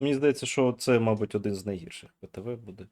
Мені здається, що це, мабуть, один з найгірших ПТВ буде.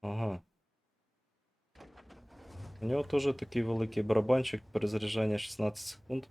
Ага. У нього теж такий великий барабанчик, перезаряджання 16 секунд.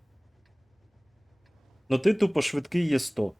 Ну ти тупо швидкий є 100.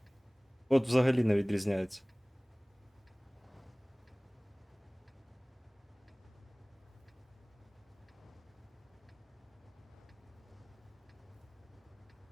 От взагалі не відрізняється.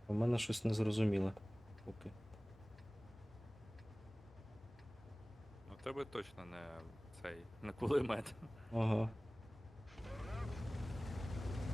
У мене щось незрозуміле. Поки. Ну, тебе точно не цей, не кулемет. Ага.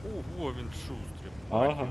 Ого, він шустрий. Ага.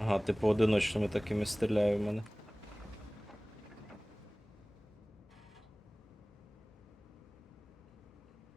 Ага, типу одиночними такими стріляє в мене.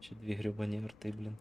Чи дві грюбані арти, блін.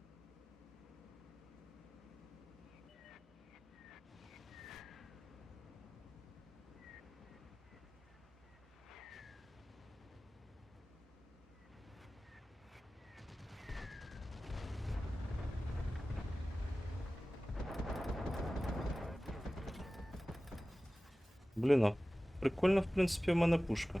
Блін, а прикольно, в принципі, в мене пушка.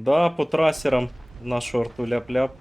Да, по трасерам нашу арту ляп-ляп.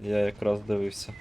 Я якраз дивився.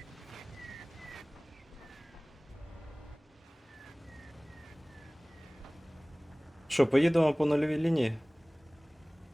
Що, поїдемо по нульовій лінії?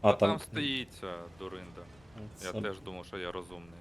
А, А там стоїть ця дуринда. Я Це- теж думав, що я розумний.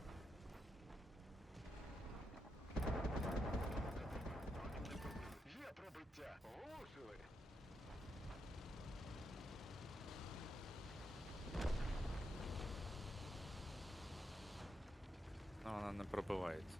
Ну, вона не пробивається.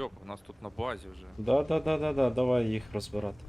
Йоп, у нас тут на базі вже. Да, да, да, да, да, давай їх розбирати.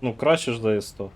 Ну, краще ж дає 100.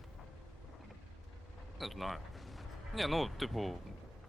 Не знаю. Ні, ну, типу,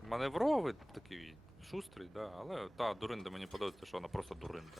маневровий такий шустрий, да, але та дуринда мені подобається, що вона просто дуринда.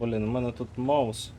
Блін, у мене тут маус.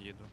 Їду.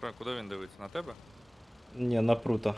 Про- Куди він дивиться? На тебе? Ні, на прута.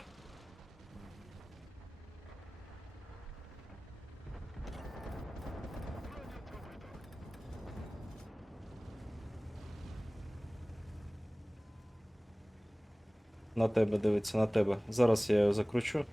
На тебе дивиться, на тебе. Зараз я його закручу.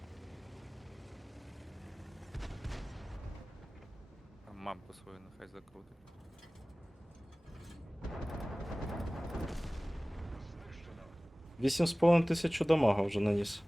8,5 тисячу дамага вже наніс.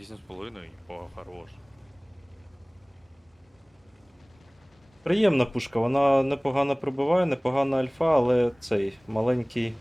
8,5? О, хорош. Приємна пушка, вона непогано пробиває, непогана альфа, але цей маленький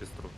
Пістру.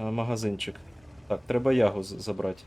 Е, магазинчик. Так, треба ягу забрати.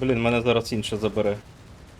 Блін, мене зараз інше забере.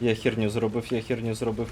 Я херню зробив, я херню зробив.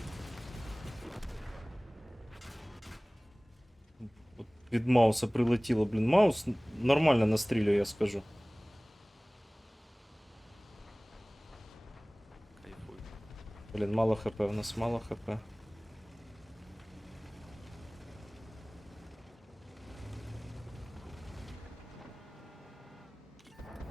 Від Мауса прилетіло, блін. Маус нормально настрілює, я скажу. Блін, мало хп в нас, мало хп.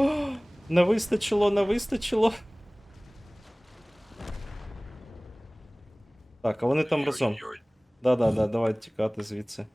О, Не вистачило, не вистачило. Так, а вони там разом. Да-да-да, давай тікати звідси.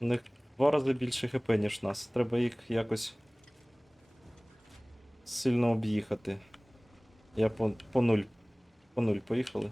У них два рази більше хп, ніж нас. Треба їх якось сильно об'їхати. Я по, по нуль. По нуль поїхали.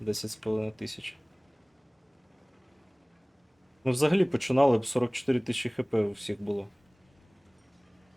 10,5 тисяч. Ми взагалі починали б 44 тисячі хп у всіх було.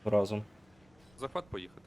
Разом. Захват поїхати.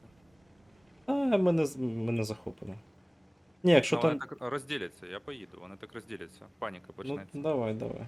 А, ми не, ми не захопимо. Ні, якщо Ну, там. Вони так розділяться, я поїду, вони так розділяться. Паніка Ну, почнеться. давай, давай.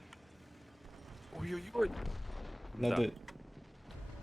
Ой-ой-ой. Не, Да. до...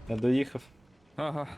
не доїхав. Ага.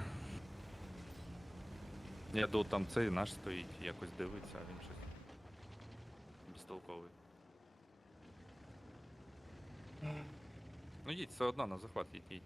Я думав, там цей наш стоїть, якось дивиться, а він щось безтолковий. Ну їдь, все одно на захват їдь, їдь.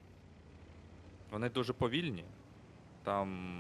Вони дуже повільні. Там,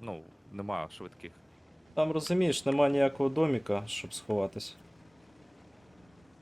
ну, нема швидких. Там розумієш, нема ніякого доміка, щоб сховатись.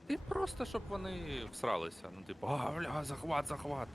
І просто, щоб вони всралися. Ну, типу, а, бля, захват, захват.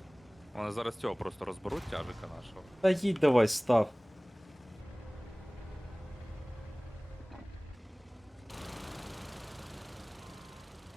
Вони зараз цього просто розберуть тяжика нашого. Та їдь давай, став.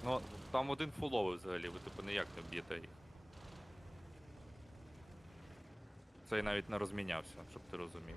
Ну, там один фуловий взагалі, ви типу ніяк не б'єте їх. Цей навіть не розмінявся, щоб ти розумів.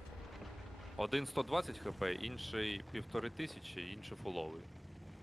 Один 120 хп, інший півтори тисячі, інший фуловий.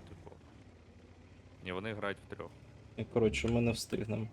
Типу. І вони грають втрьох. І, коротше, ми не встигнемо.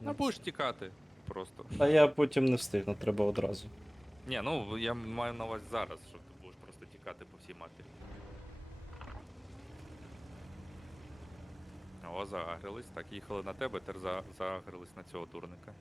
Ну, будеш тікати просто. Та я потім не встигну, треба одразу. Ні, ну я маю на увазі зараз, що ти будеш просто тікати по всій мапі. О, заагрились. Так, їхали на тебе, тепер за- заагрились на цього дурника.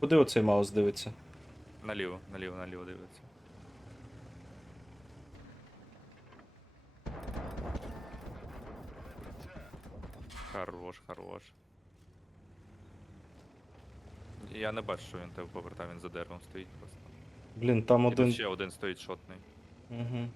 Куди оцей маус дивиться? Наліво, наліво, наліво дивиться. Хорош, хорош. Я не бачу, що він тебе повертав, він за деревом стоїть просто. Блін, там І тут один. ще один стоїть шотний. Угу.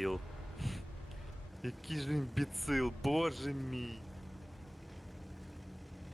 Дебіл. Який ж імбіцил, боже мій.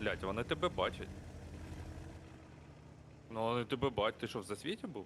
Блять, вони тебе бачать. Ну вони тебе бачать, ти що в засвіті був?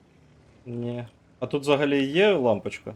Ні. А тут взагалі є лампочка?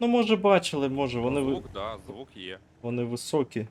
Ну, може, бачили, може, вони, ви... звук, да, звук є. вони високі.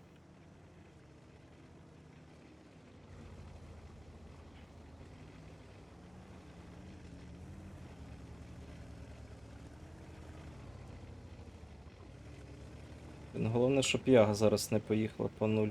Головне, щоб яга зараз не поїхала по нуль.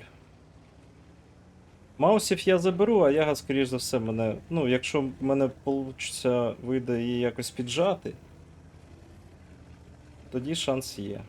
Маусів я заберу, а яга, скоріш за все, мене. Ну, якщо в мене вийде вийде її якось піджати, тоді шанс є.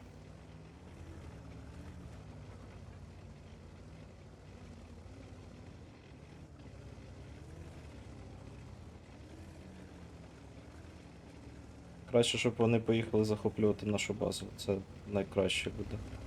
Краще, щоб вони поїхали захоплювати нашу базу. Це найкраще буде.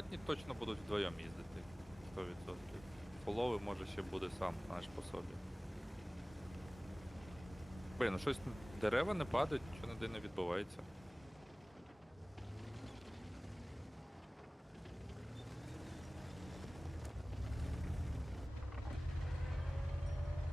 Шотні точно будуть вдвоєм їздити. 100%. Фолови може ще буде сам, знаєш, по собі. Блін, ну щось дерева не падають, нічого ніде не відбувається.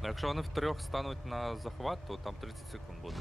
Ну, якщо вони втрьох стануть на захват, то там 30 секунд буде.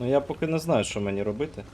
Ну я поки не знаю, що мені робити.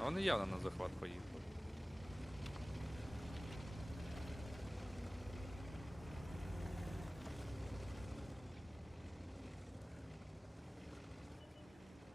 А вони явно на захват поїхали.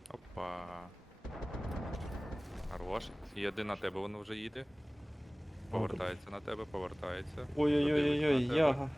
Опа. Хорош. І один на тебе воно вже їде. Повертається на тебе, повертається. Ой-ой-ой-ой, яга.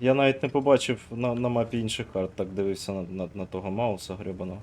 Я навіть не побачив на, на мапі інших карт, так дивився на, на, на того Мауса гребаного.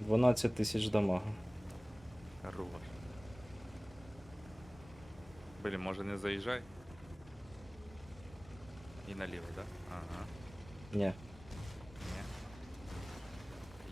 12 тисяч дамага. Хорош. Блін, може не заїжджай? І наліво, да? Ага. Ні. Ні.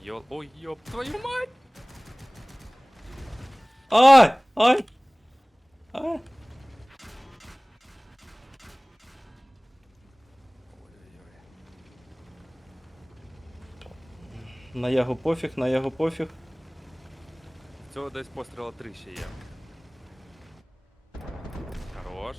Йо... Ой, ёб твою мать! Ай! Ай! Ай! На ягу пофіг, на ягу пофіг. Цього десь постріла три ще є. Хорош.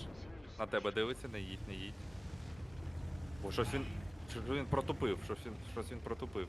На тебе дивиться, не їдь, не їдь. Бо щось він. Щось він протупив, щось він, щось він протупив.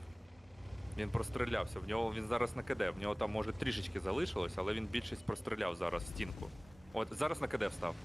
Він прострілявся. В нього він зараз на. В нього там може трішечки залишилось, але він більшість простріляв зараз стінку. От зараз на КД встав.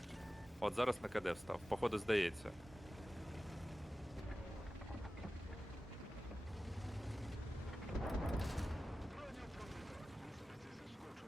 От зараз на КД встав. Походу здається.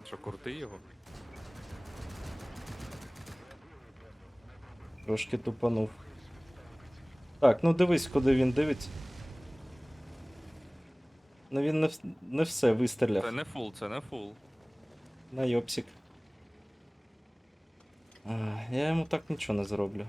Що, крути його? Трошки тупанув. Так, ну дивись, куди він дивиться. Ну він не, вс- не все вистріляв. Це не фул, це не фул. На йопсик. А, я йому так нічого не зроблю.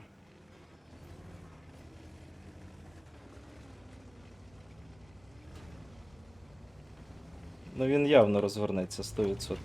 Ну він явно розвернеться 100%.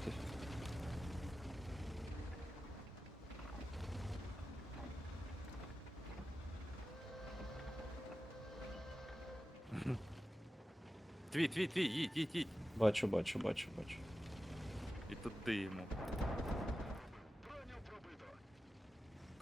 Твій, твій, твій, їдь, їдь, їдь. Бачу, бачу, бачу, бачу. І туди йому.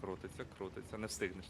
Крутиться, крутиться, не встигнеш.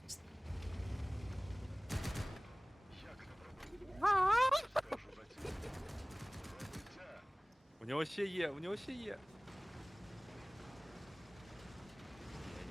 У нього ще є, у нього ще є.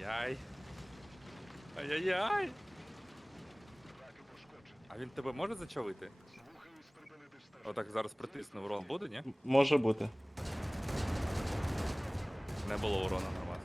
Ай-яй. Ай-яй-яй. А він тебе може зачавити? Отак зараз притиснув урон буде, ні? Може бути. Не було урона на вас.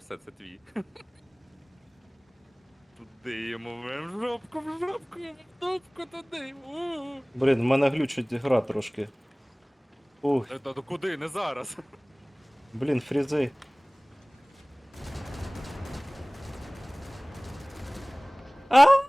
Все, це твій. Туди йому в жопку, в жопку, в жопку туди. у. Блін, в мене глючить гра трошки. Ух, Та ну куди, не зараз. блін, фрізи. А!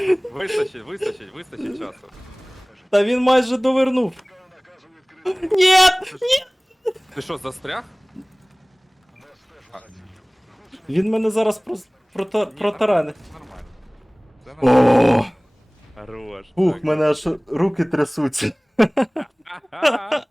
Ні! Вистачить, вистачить, вистачить часу. Та він майже довернув. Ні! Ти що, застряг? Він мене зараз прос- прота- ні, протаранить. Нормально. Це нормально. О! Хорош. Ух, так. мене аж руки трясуться. Ха-ха.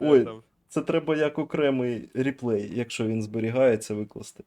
Ой. Там Це треба як окремий реплей, якщо він зберігається, викласти.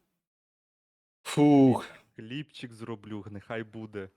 Фух, Кліпчик зроблю, нехай буде.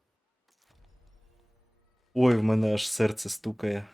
Ой, в мене аж серце стукає.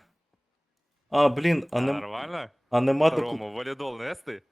А, блін, а, не, Нормально? а нема, док... Рому, валідол нести?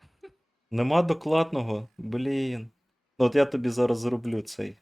нема докладного. Блін. Ну, от я тобі зараз зроблю цей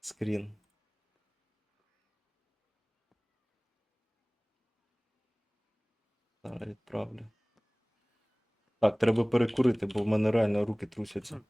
скрін. Зараз відправлю. Так, треба перекурити, бо в мене реально руки трусяться.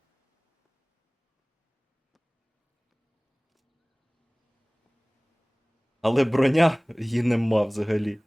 Але броня її нема взагалі.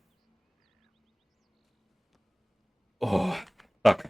О, так.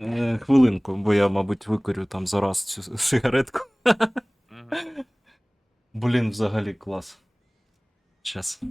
Е, хвилинку, бо я, мабуть, викорю там зараз цю сигаретку. Блін, взагалі клас. Щас.